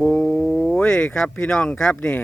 บุยครับพี่น้องครับนี่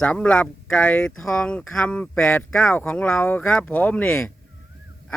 สำหรับไก่ทองคำแปดเก้าของเราครับ ผมนี่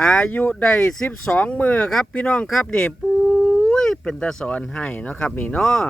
อายุได้สิบสองมือครับพี่น้องครับนี่ปุ้ยเป็นตาสอนให้นะครับนี่เนาะ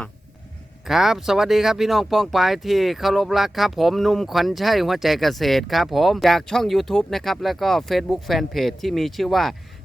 ครับ สวัสดีครับพี่น้องป้องปลายที่เคารพรักครับ ผมนุ่มขวัญชัยหัวใจเกษตรครับ ผมจากช่อง YouTube นะครับ แล้วก็ Facebook Fanpage ที่มีชื่อว่า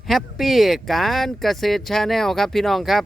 Happy การเกษตรชาแนลครับพี่น้องครับ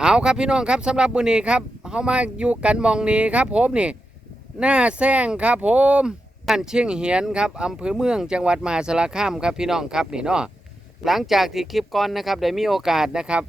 เอาครับพี่น้องครับสำหรับมือนี้ครับเฮามาอยู่กันมองนี้ครับผมนี่ หน้าแซงครับผมบ้านเชียงเหียนครับอำเภอเมืองจังหวัดมหาสารคามครับพี่น้องครับนี่เนาะหลังจากที่คลิปก่อนนะครับได้มีโอกาสนะครับ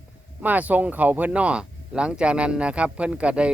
มาทรงเขาเพิ่นนาะหลังจากนั้นนะครับ เพิ่นก็ได้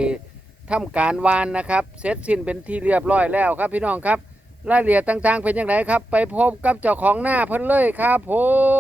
ทำการวานนะครับเสร็จสิ้นเป็นที่เรียบร้อยแล้วครับพี่น้องครับ รายละเอียดต่างๆ เป็นอย่างไรครับ ไปพบกับเจ้าของหน้าเพิ่นเลยครับผ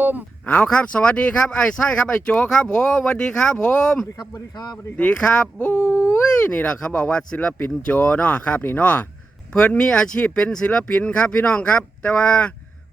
มเอาครับ สวัสดีครับไอ้ไส้ครับไอ้โจครับผมสวัสดีครับผมสวัสดีครับสวัสดีครับสวัสดีครับดีครับบุ้ยนี่แหละเขาบอกว่าศิลปินโจเนาะครับนี่เนาะเพิ่นมีอาชีพเป็นศิลปินครับพี่น้องครับ แต่ว่า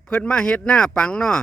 เพิ่นมาเฮ็ดหน้าปังเนาะ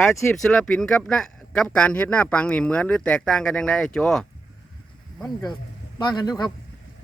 อาชีพศิลปินกับนะกับการเฮ็ดหน้าปังนี่เหมือนหรือแตกต่างกันยังไงไอ้โจ มันก็ต่างกันอยู่ครับ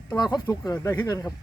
แต่ว่าครบสุกเกิดได้ขึ้นกันครับ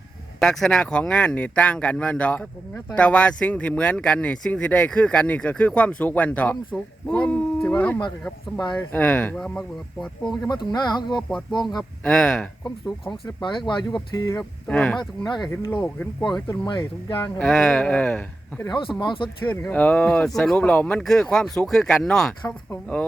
ลักษณะของงานนี่ต่างกันวันเถาะครับผมงั้นแต่ว่าสิ่งที่เหมือนกันนี่สิ่งที่ได้คือกันนี่ก็คือความสุขวันคเถาะ วามสุขความที่ว่าเขามากันครับสบายเออที่ว่ามาแบบปลอดโปร่งจะมาถึงหน้าเขาคือว่าปลอดโปร่งครับเออ ความสุขของศิลปะก็ว่าอยู่กับทีครับแต่ว่าเออ มาถึงหน้าก็เห็นโลกเห็นกว้างเห็นต้นไม้ทุกอย่างครัเออเออเห็นเขาสมองสดชื่นครับเออสรุปเรามันคือความสุขคือกันเนาะ ครับผม โอ้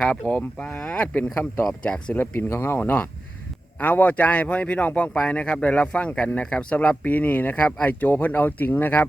ครับผมป้าดเป็นคำตอบจากศิลปินของเฮาเนาะ เอาเว่าใจให้พ่อให้พี่น้องป้องไปนะครับได้รับฟังกันนะครับสำหรับปีนี้นะครับไอโจเพิ่นเอาจริงนะครับ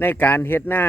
ในการเฮ็ดหน้า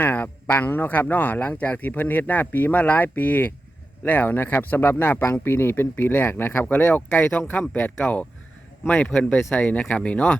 ปังเนาะครับเนาะหลังจากที่เพิ่นเฮ็ดหน้าปีมาหลายปีแล้วนะครับสำหรับหน้าปังปีนี้เป็นปีแรกนะครับ ก็เลยเอาไก่ทองคำแปดเก้าไม่เพิ่นไปใส่นะครับนี่เนาะ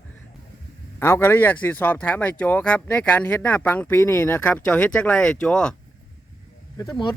เอาก็เลยอยากสิสอบถามไอโจครับ ในการเฮ็ดหน้าปังปีนี้นะครับเจ้าเฮ็ดจักไรไอโจเห็นทั้งหมด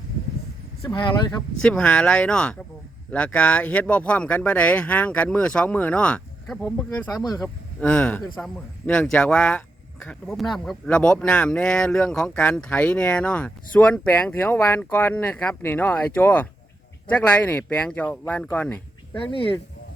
สิบห้าไรครับสิบหาไรเนาะครับผม แล้วก็เฮ็ดบ่พร้อมกันไปไหนใดห่างกันมือสองมือเนาะครับผมไม่เกินสามมือครับเออไม่เกินสามมือเนื่องจากว่าระบบน้ำครับระบบน้ำแน่เรื่องของการไถแน่เนาะส่วนแปลงเถียววานก้อนนะครับนี่เนาะไอ้โจจักไรนี่ แปลงเจ้าวานก้อนนี่แปลงนี่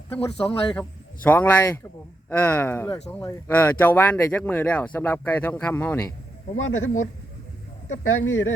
ทั้งหมดสองไรครับสองไรครับผมเออแรกสองไรเออเจ้าวานได้จักมือแล้วสำหรับไก่ทองคำเฮานี่ ผมว่าได้ทั้งหมดก็แปลงนี่ได้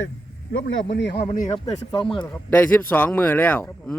ลบแล้วมือนี่ห้อยมือนี่ครับได้สิบสองมือแล้วครับ ได้สิบสองมือแล้ว ครับผม อื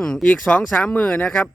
มอีกสองสามมือนะครับ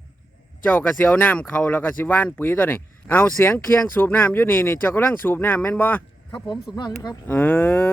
เจ้าก็สิเอาน้ำเข้าแล้วก็สิว่านปุ๋ยตัวนี้ เอาเสียงเคียงสูบน้ำอยู่นี่นี่เจ้ากำลังสูบน้ำแม่นบ่ ครับผมสุดน้ำอยู่ครับ เอ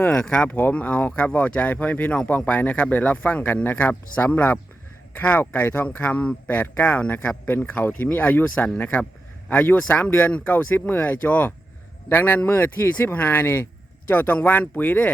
อครับผมเอาครับเว่าใจพ่อแม่พี่น้องป้องไปนะครับได้รับฟังกันนะครับสำหรับข้าวไก่ทองคำ89 นะครับ เป็นเขาที่มีอายุสั้นนะครับ อายุ 3 เดือน 90 มื้อไอโจ ดังนั้นมื้อที่ 15 นี่ เจ้าต้องหวานปุ๋ยเด้ห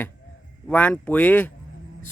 วานปุ๋ย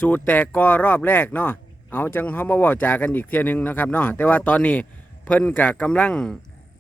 สูตรแตกกอรอบแรกเนาะเอาจังเฮามาเว้าจากันอีกเที่ยหนึงนะครับเนาะแต่ว่าตอนนี้เพิ่นก็กำลัง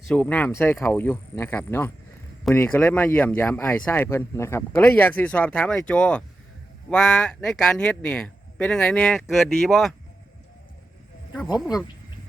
สูบน้ำใส่เข่าอยู่นะครับเนาะวันนี้ก็เลยมาเยี่ยมยามไอ้ายไส้เพิ่นนะครับ ก็เลยอยากสิสอบถามไอ้โจ ว่าในการเฮ็ดเนี่ยเป็นยังไงเนี่ยเกิดดีบ่ครับผมกับ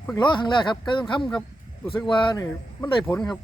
เพิ่งร้อครั้งแรกครับใกล้ต้องทำครับรู้สึกว่านี่มันได้ผลครับ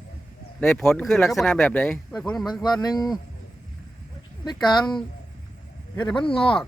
ได้ผลคือลักษณะแบบไหนได้ผลเหมือนว่าหนึ่งในการ เห็ดให้มันงอก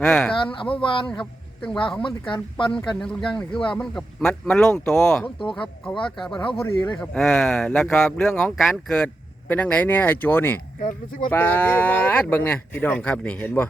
เออการเอามาวานครับจังหวะของมันในการปั้นกันอย่างทุกอย่างนี่คือว่ามันกับมันมันโล่งตัวลงตัวครับ เขาอากาศบรรเทาพอดีเลยครับเออแล้วก็เรื่องของการเกิดเป็นยังไงเนี่ยไอ้โจนี่ก็รู้สึกว่าปาแตกดีมากดเบิ่งเนี่ยพี่น้องครับนี่เห็นบ่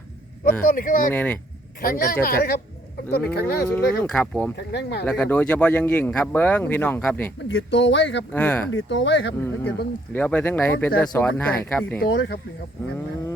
รถต้นนี่คือว่าเบิ่งเนี่ยนี่แข็งแรงมากเลยครับรถต้นนี่แข็งแรงสุดเลยครับครับผม แข็งแรงมากเยแล้วก็ครับโดยเฉพาะอยังยิ่งครับเบิ้งพี่น้องครับนี่ มันดีดตัวไว้ครับเออ มันดีดตัวไว้ครับอืมสังเกตเบิ่งเดี๋ยวไปทั้งไหนเป็นจะสอนให้ครับดีดนี่ตัวเลยครับนี่ครับอืม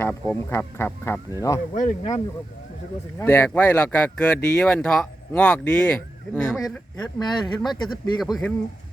ครับผมครับครับครับนี่เนาะไว้ในงานอยู่ครับรู้สึกว่าสิ่งงานแดกไว้แล้วก็เกิดดีวันเถาะงอกดีเห็นแม่ไม่เห็นเห็นแม่เห็นไหมแกจะปีกับเพิ่งเห็น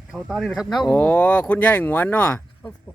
เขาตานี่นะครับเงาโอ้คุณยายหงวนเนาะครับผม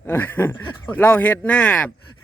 เราเห็ดหน้า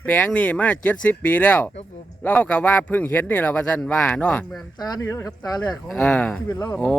แปลงนี่มาเจ็ดสิบปีแล้ว ครับผมเราก็ว่าเพิ่งเห็นนี่เราว่าสันว่าเนาะ แม่นตานี่นะครับตาแรกของอ่า ชีวิตเราครับโอ้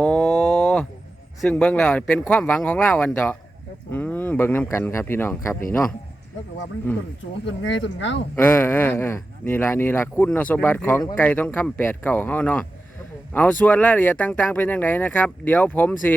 ซึ่งเบิ่งแล้วเป็นความหวังของเราวันเถาะ ครับผอืมมเบิ่งน้ำกันครับพี่น้องครับนี่เนาะ แล้วก็ว่ามันอืมต้นสูงต้นไงต้นเงาเออเออเออนี่ละนี่ละคุณสมบัติของไก่ทองคำแปดเก้าเฮาเนาะครับผมเอาส่วนรายละเอียดต่างๆเป็นยังไงนะครับ เดี๋ยวผมสิ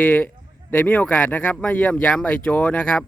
ได้มีโอกาสนะครับ มาเยี่ยมยามไอโจนะครับ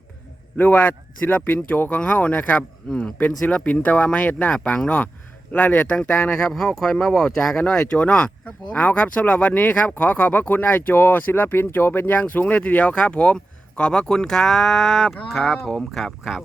หรือว่าศิลปินโจของเฮานะครับอืมเป็นศิลปินแต่ว่ามาเฮ็ดหน้าปังเนาะรายละเอียดต่างๆนะครับเฮาคอยมาเว้าจากันเนาะไอ้โจเนาะครับผมเอาครับสำหรับวันนี้ครับ ขอขอบพระคุณไอ้โจ ศิลปินโจเป็นอย่างสูงเลยทีเดียวครับ ผม ขอบพระคุณครับ ครับผมครับครับ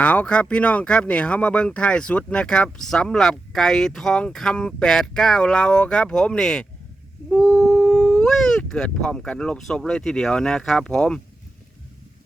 เอาครับพี่น้องครับนี่เขามาเบิ่งท้ายสุดนะครับสำหรับไก่ทองคำแปดเก้าเราครับ ผมนี่บุ้ยเกิดพร้อมกันลบศพเลยทีเดียวนะครับผม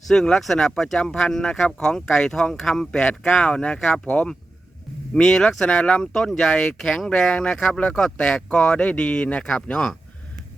ซึ่งลักษณะประจำพันธุ์นะครับของไก่ทองคำแปดเก้านะครับผมมีลักษณะลำต้นใหญ่แข็งแรงนะครับ แล้วก็แตกกอได้ดีนะครับเนาะ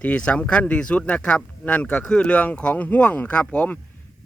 ที่สำคัญที่สุดนะครับ นั่นก็คือเรื่องของห่วงครับผม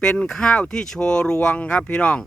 เป็นข้าวที่โชว์รวงครับพี่น้อง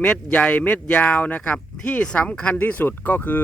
เม็ดใหญ่เม็ดยาวนะครับ ที่สำคัญที่สุดก็คือ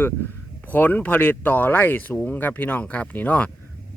ผลผลิตต่อไร่สูงครับพี่น้องครับนี่เนาะ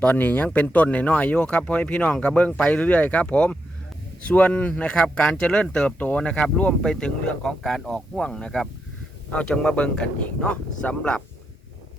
ตอนนี้ยังเป็นต้นในน้อยๆอยู่ครับเพราะให้พี่น้องกระเบื้องไปเรื่อยๆครับผมส่วนนะครับการเจริญเติบโตนะครับร่วมไปถึงเรื่องของการออกห่วงนะครับ เอาจังมาเบิ่งกันอีกเนาะสำหรับ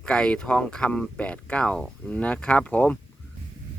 ไก่ทองคำ89 นะครับผม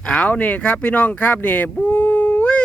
เอานี่ครับพี่น้องครับนี่บุ้ย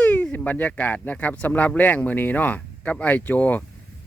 บรรยากาศนะครับสำหรับแรงมือนี้เนาะกับไอโจ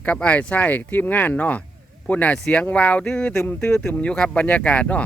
กับไอ้ไส้ทีมงานเนาะพูดน่ะเสียงวาวดื้อตึมตื้อตึมอยู่ครับบรรยากาศเนาะ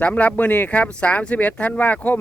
สำหรับมื้อนี้ครับ 31ธันวาคม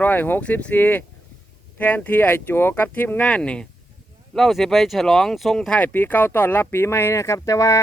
2564 แทนที่ไอ้โจกับทีมงานนี่เราสิไปฉลองทรงท้ายปีเก่าต้อนรับปีใหม่นะครับ แต่ว่า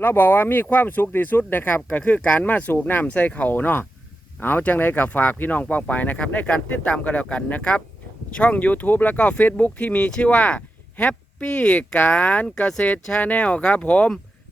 เราบอกว่ามีความสุขที่สุดนะครับ ก็คือการมาสูบน้ำใส่เขาเนาะเอาจังไรกับฝากพี่น้องป้องไปนะครับ ในการติดตามกันแล้วกันนะครับ ช่อง YouTube แล้วก็ Facebook ที่มีชื่อว่า Happy การเกษตรชาแนลครับผม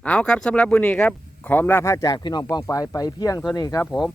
เอาครับสำหรับวันนี้ครับ ขอลาพาจากพี่น้องป้องไปไปเพียงเท่านี้ครับผม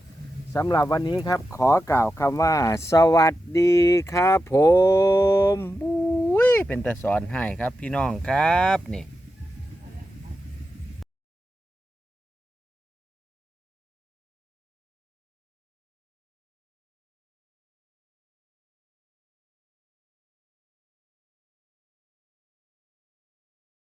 สำหรับวันนี้ครับ ขอกล่าวคำว่า สวัสดีครับผมบุ้ยเป็นตะสอนให้ครับพี่น้องครับนี่